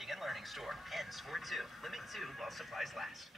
Gifting and Learning Store. Ends 4-2. Limit 2 while supplies last.